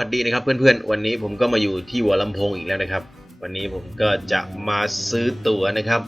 สวัสดีนะครับเพื่อนๆ วันนี้ผมก็มาอยู่ที่หัวลำโพงอีกแล้วนะครับ วันนี้ผมก็จะมาซื้อตั๋วนะครับ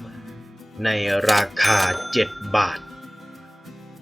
ในราคา 7 บาท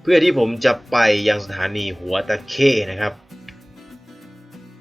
เพื่อที่ผมจะไปยังสถานีหัวตะเข้นะครับ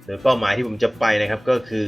โดยเป้าหมายที่ผมจะไปนะครับก็คือ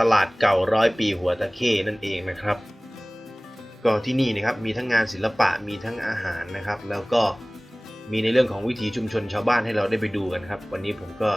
ตลาดเก่าร้อยปีหัวตะเข้นั่นเองนะครับ ก็ที่นี่นะครับมีทั้งงานศิลปะมีทั้งอาหารนะครับ แล้วก็มีในเรื่องของวิถีชุมชนชาวบ้านให้เราได้ไปดูกันครับ วันนี้ผมก็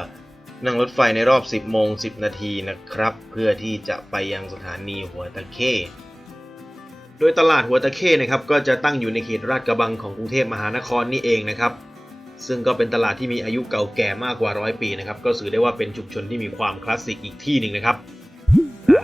นั่งรถไฟในรอบ 10 โมง 10 นาทีนะครับ เพื่อที่จะไปยังสถานีหัวตะเข้ โดยตลาดหัวตะเข้นะครับก็จะตั้งอยู่ในเขตลาดกระบังของกรุงเทพมหานครนี่เองนะครับ ซึ่งก็เป็นตลาดที่มีอายุเก่าแก่มากกว่าร้อยปีนะครับ ก็ถือได้ว่าเป็นชุมชนที่มีความคลาสสิกอีกที่หนึ่งนะครับ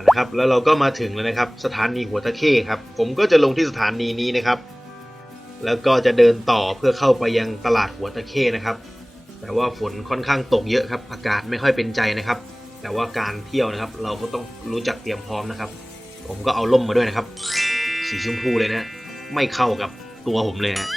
นะครับ แล้วเราก็มาถึงแล้วนะครับ สถานีหัวตะเข้ครับ ผมก็จะลงที่สถานีนี้นะครับ แล้วก็จะเดินต่อเพื่อเข้าไปยังตลาดหัวตะเข้นะครับ แต่ว่าฝนค่อนข้างตกเยอะครับ อากาศไม่ค่อยเป็นใจนะครับ แต่ว่าการเที่ยวนะครับ เราก็ต้องรู้จักเตรียมพร้อมนะครับ ผมก็เอาล่มมาด้วยนะครับ สีชมพูเลยนะ ไม่เข้ากับตัวผมเลยนะ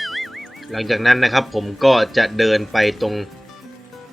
หลังจากนั้นนะครับผมก็จะเดินไปตรง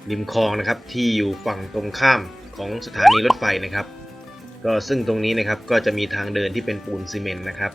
ริมคลองนะครับ ที่อยู่ฝั่งตรงข้ามของสถานีรถไฟนะครับ ก็ซึ่งตรงนี้นะครับก็จะมีทางเดินที่เป็นปูนซีเมนต์นะครับ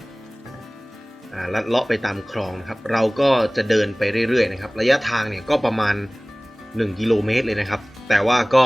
อ่าลัดเลาะไปตามคลองนะครับ เราก็จะเดินไปเรื่อยๆนะครับ ระยะทางเนี่ยก็ประมาณ 1กิโลเมตรเลยนะครับ แต่ว่าก็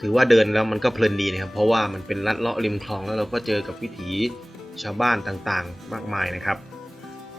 ถือว่าเดินแล้วมันก็เพลินดีนะครับ เพราะว่ามันเป็นลัดเลาะริมคลองแล้วเราก็เจอกับวิถีชาวบ้านต่างๆ มากมายนะครับ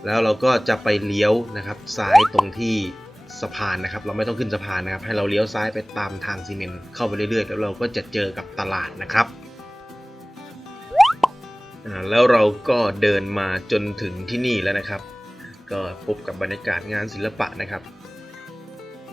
แล้วเราก็จะไปเลี้ยวนะครับ ซ้ายตรงที่สะพานนะครับ เราไม่ต้องขึ้นสะพานนะครับ ให้เราเลี้ยวซ้ายไปตามทางซีเมนต์เข้าไปเรื่อยๆ แล้วเราก็จะเจอกับตลาดนะครับแล้วเราก็เดินมาจนถึงที่นี่แล้วนะครับ ก็พบกับบรรยากาศงานศิลปะนะครับ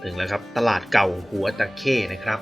ถึงแล้วครับตลาดเก่าหัวตะเข้นะครับ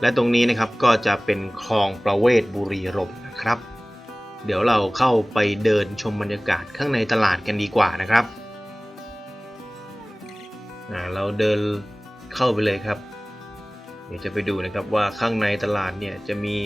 และตรงนี้นะครับก็จะเป็นคลองประเวศบุรีรมนะครับ เดี๋ยวเราเข้าไปเดินชมบรรยากาศข้างในตลาดกันดีกว่านะครับเราเดินเข้าไปเลยครับ เดี๋ยวจะไปดูนะครับว่าข้างในตลาดเนี่ยจะมี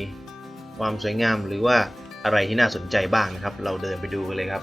ความสวยงามหรือว่าอะไรที่น่าสนใจบ้างนะครับ เราเดินไปดูกันเลยครับ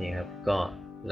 นี่ครับก็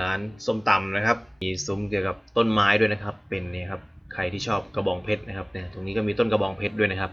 ร้านส้มตำนะครับ มีซุ้มเกี่ยวกับต้นไม้ด้วยนะครับ เป็นเนี่ยครับใครที่ชอบกระบองเพชรนะครับเนี่ยตรงนี้ก็มีต้นกระบองเพชรด้วยนะครับ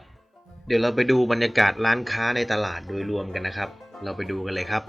เดี๋ยวเราไปดูบรรยากาศร้านค้าในตลาดโดยรวมกันนะครับ เราไปดูกันเลยครับ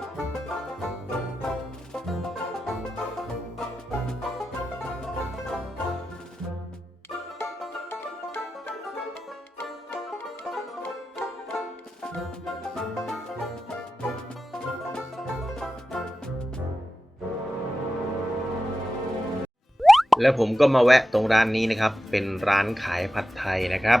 แล้วผมก็มาแวะตรงร้านนี้นะครับ เป็นร้านขายผัดไทยนะครับ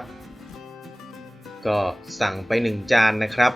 ก็สั่งไปหนึ่งจานนะครับ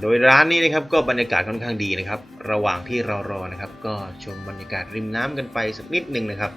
โดยร้านนี้นะครับก็บรรยากาศค่อนข้างดีนะครับ ระหว่างที่เรารอนะครับ ก็ชมบรรยากาศริมน้ำกันไปสักนิดหนึ่งนะครับ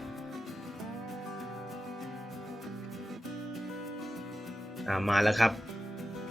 ามาแล้วครับ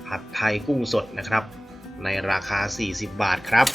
ผัดไทยกุ้งสดนะครับ ในราคา 40 บาทครับ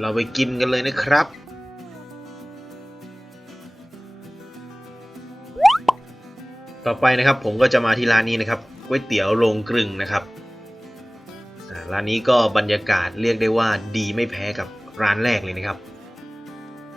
เราไปกินกันเลยนะครับ ต่อไปนะครับผมก็จะมาที่ร้านนี้นะครับก๋วยเตี๋ยวโรงกลึงนะครับร้านนี้ก็บรรยากาศเรียกได้ว่าดีไม่แพ้กับร้านแรกเลยนะครับ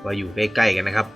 ว่าอยู่ใกล้ๆกันนะครับ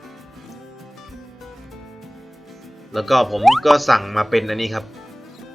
แล้วก็ผมก็สั่งมาเป็นอันนี้ครับ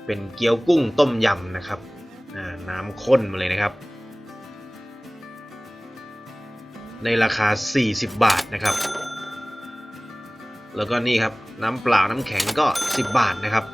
เป็นเกี๊ยวกุ้งต้มยำนะครับน้ำข้นมาเลยนะครับ ในราคา 40 บาทนะครับ แล้วก็นี่ครับน้ำเปล่าน้ำแข็งก็ 10 บาทนะครับ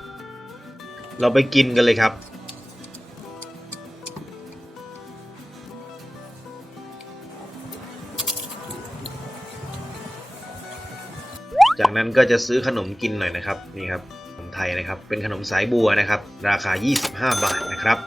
เราไปกินกันเลยครับจากนั้นก็จะซื้อขนมกินหน่อยนะครับนี่ครับ ไทยนะครับ เป็นขนมสายบัวนะครับ ราคา 25 บาทนะครับ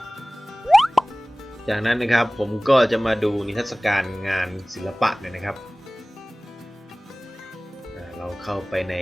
จากนั้นนะครับผมก็จะมาดูนิทรรศการงานศิลปะหน่อยนะครับ เราเข้าไปใน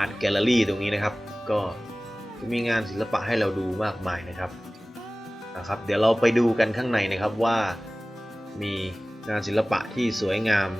Art Gallery ตรงนี้นะครับ ก็จะมีงานศิลปะให้เราดูมากมายนะครับนะครับ เดี๋ยวเราไปดูกันข้างในนะครับว่ามีงานศิลปะที่สวยงาม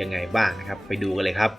ยังไงบ้างนะครับ ไปดูกันเลยครับ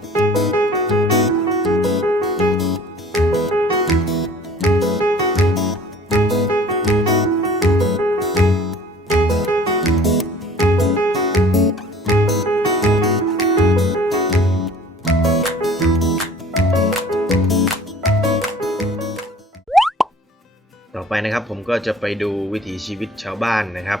นะครับ ผมก็จะไปดูวิถีชีวิตชาวบ้านนะครับ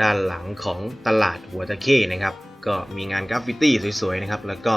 ด้านหลังของตลาดหัวตะเข้นะครับ ก็มีงานกราฟฟิตี้สวยๆนะครับ แล้วก็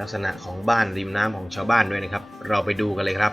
ลักษณะของบ้านริมน้ำของชาวบ้านด้วยนะครับ เราไปดูกันเลยครับ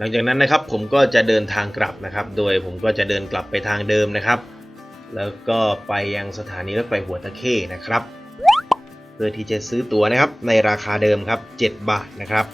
หลังจากนั้นนะครับผมก็จะเดินทางกลับนะครับ โดยผมก็จะเดินกลับไปทางเดิมนะครับ แล้วก็ไปยังสถานีรถไฟหัวตะเข้นะครับ เพื่อที่จะซื้อตั๋วนะครับในราคาเดิมครับ 7 บาทนะครับ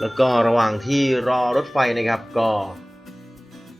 แล้วก็ระหว่างที่รอรถไฟนะครับก็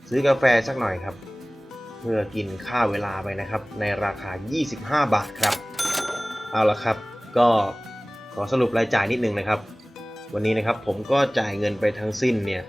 ซื้อกาแฟสักหน่อยครับ เพื่อกินค่าเวลาไปนะครับ ในราคา 25 บาทครับ เอาละครับ ก็ขอสรุปรายจ่ายนิดนึงนะครับ วันนี้นะครับผมก็จ่ายเงินไปทั้งสิ้นเนี่ย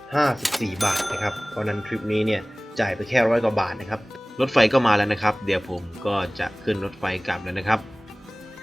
154 บาทนะครับ เพราะนั้นทริปนี้เนี่ยจ่ายไปแค่ร้อยกว่าบาทนะครับ รถไฟก็มาแล้วนะครับ เดี๋ยวผมก็จะขึ้นรถไฟกลับแล้วนะครับ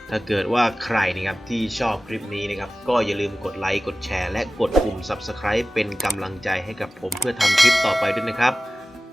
ถ้าเกิดว่าใครนะครับที่ชอบคลิปนี้นะครับ ก็อย่าลืมกดไลค์ กดแชร์ และกดปุ่ม Subscribe เป็นกำลังใจให้กับผมเพื่อทำคลิปต่อไปด้วยนะครับ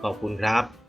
ขอบคุณครับ